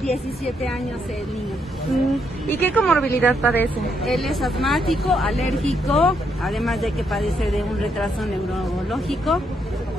17 años el niño. Mm, ¿Y qué comorbilidad padece? Él es asmático, alérgico, además de que padece de un retraso neurológico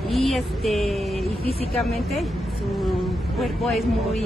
y este y físicamente su cuerpo es muy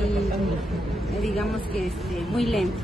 digamos que este, muy lento.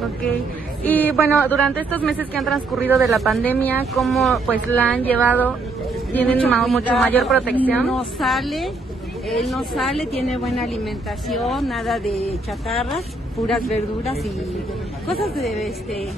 Ok. Y bueno, durante estos meses que han transcurrido de la pandemia, ¿cómo pues la han llevado? ¿Tienen mucho, ma mucho mayor protección? No sale, él no sale, tiene buena alimentación, nada de chatarras, puras verduras y cosas de este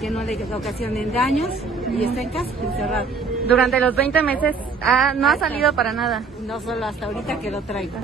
que no le ocasionen daños y está en casa, encerrado. Durante los 20 meses ah, no ha salido para nada. No solo hasta ahorita que lo traigo.